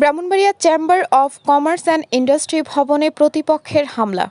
Brahmanbaria chamber of commerce and industry ভবনে প্রতিপক্ষের হামলা।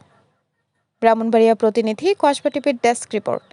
ব্রাহ্মণবাড়িয়া প্রতিনিধি কসবা টিভির ডেস্ক রিপোর্ট।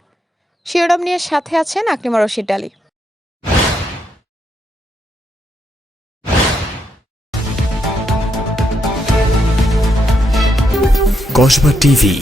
শিরোনাম নিয়ে সাথে আছেন আকলিমা রশিদ ডালি কসবা টিভি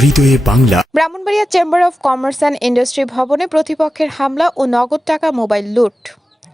হৃদয়ে Bangla. Brahmanbaria chamber of commerce and industry ভবনে প্রতিপক্ষের হামলা ও নগদ টাকা মোবাইল লুট।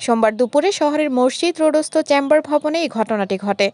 সোমবার দুপুরে শহরের মসজিদ, রোডস্থ চেম্বার ভবনে এই ঘটনাটি ঘটে।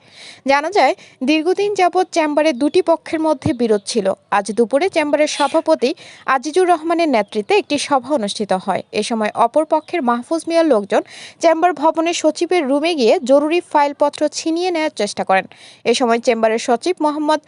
জানা যায়, দীর্ঘদিন যাবৎ চেম্বারে দুটি পক্ষের মধ্যে বিরোধ ছিল। আজ দুপুরে চেম্বারের সভাপতি আজিজুর রহমানের নেতৃত্বে একটি সভা অনুষ্ঠিত হয়। এ সময় অপর পক্ষের মাহফুজ মিয়ার লোকজন চেম্বার ভবনের সচিবের রুমে গিয়ে জরুরি ফাইলপত্র ছিনিয়ে নেওয়ার চেষ্টা করেন। এ সময় চেম্বারের সচিব মোহাম্মদ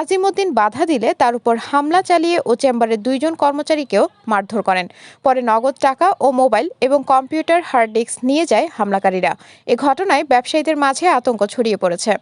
আজিমুদ্দিন বাধা দিলে তার উপর হামলা চালিয়ে ও চেম্বারের দুইজন কর্মচারীকেও মারধর করেন। পরে নগদ টাকা ও মোবাইল এবং কম্পিউটার হার্ড ডিস্ক নিয়ে যায় হামলাকারীরা। এ ঘটনায় ব্যবসায়ীদের মাঝে আতঙ্ক ছড়িয়ে পড়েছে।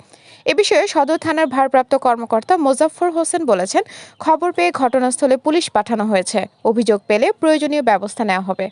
এ বিষয়ে সদর থানার ভারপ্রাপ্ত কর্মকর্তা মোজাফফর হোসেন বলেছেন খবর পেয়ে ঘটনাস্থলে পুলিশ পাঠানো হয়েছে। অভিযোগ পেলে প্রয়োজনীয় ব্যবস্থা নেওয়া হবে।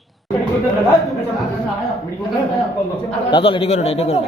কাজল এটি করুন এটি করুন।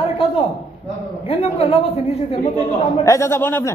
আরে কাজ হেন করে লাভ আছে নিজে দেব আমরা এই দাদা বোন আপনি।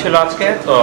ছিল আজকে তো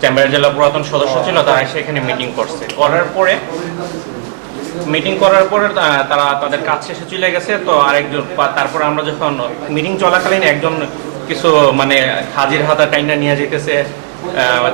চেম্বারের জেলা পুরাতন সদস্য ছিল তারা এসে এখানে মিটিং করছে। করার পরে মিটিং করার পরে তারা তাদের কাজ শেষে চলে গেছে। তো আরেকজন তারপর আমরা যখন মিটিং চলাকালীন একজন কিছু মানে হাজির হাতা টাইনা নিয়ে যেতেছে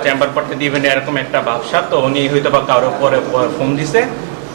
চেম্বার পড়তে দিবেন এরকম একটা ব্যবসা। তো উনি হয়তো বা কারোর পরে ফোন দিছে।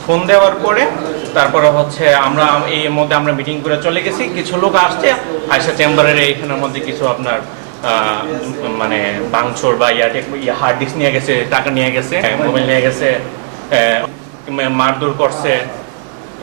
ফোন দেওয়ার পরে তারপরে হচ্ছে আমরা, এই মধ্যে আমরা মিটিং করে চলে গেছি। কিছু লোক আসছে আয়সা চেম্বারের এইখানের মধ্যে কিছু আপনার মানে বাংচোর বা ইয়াতে হার্ড ডিস্ক নিয়ে গেছে, টাকা নিয়ে গেছে মোবাইল নিয়ে গেছে মারধর করছে,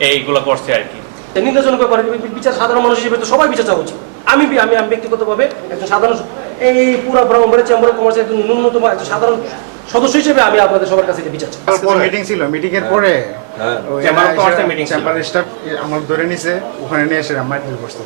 এইগুলো করছে আর কি। নির্বাচন করে বিচার, সাধারণ মানুষ হিসেবে তো সবাই বিচার চাওয়া উচিত। আমি বি- আমি আমি ব্যক্তিগতভাবে একজন সাধারণ এই পুরো ব্রাহ্মণবাড়ি চেম্বার অফ কমার্সের একজন ন্যূনতম একজন সাধারণ সদস্য হিসেবে আমি আপনাদের সবার কাছে এটা বিচার মিটিং ছিল মিটিং এর পরে। Chamber of Commerce এর meeting ছিল। চেম্বার স্টাফ আমার ধরে নিছে ওখানে নিয়ে এসে আমার ডিল করছে।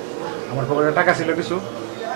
আমার পকেটে টাকা ছিল কিছু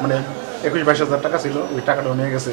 মানে একুশ বাইশ হাজার টাকা ছিল ওই টাকাটাও নিয়ে গেছে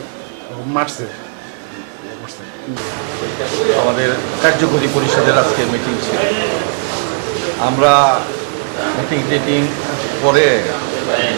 মারছে। আমাদের কার্যকরী পরিষদের আজকে মিটিং ছিল। আমরা মিটিং টিটিং পরে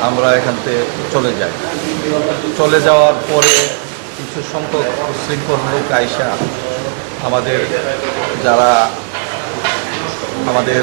আমরা এখান থেকে চলে যাই। চলে যাওয়ার পরে কিছু সংখ্যক শৃঙ্খল লোক আইসা আমাদের যারা আমাদের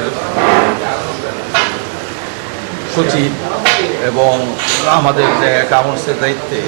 সচিব এবং আমাদের যে অ্যাকাউন্টসের দায়িত্বে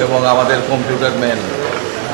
এবং আমাদের কম্পিউটার ম্যান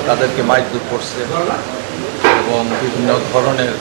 তাদেরকে মাইকদুর করছে এবং বিভিন্ন ধরনের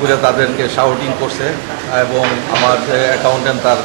করে তাদেরকে শাউটিং করছে এবং আমার অ্যাকাউন্টেন্ট তার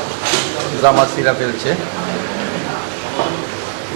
জামা সিরা ফেলছে।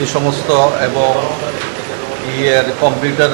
এই সমস্ত এবং ইয়ের কম্পিউটার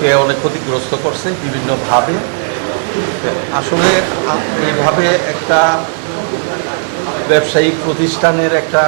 কে অনেক ক্ষতিগ্রস্ত করছে বিভিন্নভাবে। আসলে এইভাবে একটা ব্যবসায়িক প্রতিষ্ঠানের একটা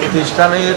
প্রতিষ্ঠানের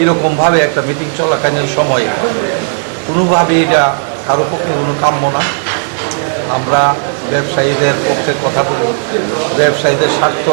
এইরকমভাবে একটা মিটিং চলাকালীন সময়ে কোনোভাবে এটা কারও পক্ষে কোনো কাম্য না। আমরা ব্যবসায়ীদের পক্ষে কথা বলি, ব্যবসায়ীদের স্বার্থ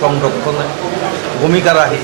সংরক্ষণে ভূমিকা রাখি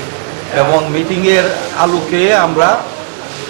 এবং মিটিংয়ের আলোকে আমরা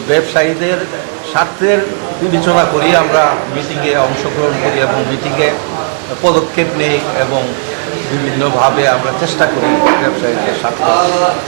ব্যবসায়ীদের স্বার্থের বিবেচনা করি, আমরা মিটিংয়ে অংশগ্রহণ করি এবং মিটিংয়ে পদক্ষেপ নেই এবং বিভিন্নভাবে আমরা চেষ্টা করি ব্যবসায়ীদের স্বার্থ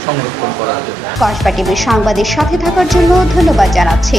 সংরক্ষণ করার জন্য। কসবা টিভির সাংবাদিক সাথে থাকার জন্য ধন্যবাদ জানাচ্ছি।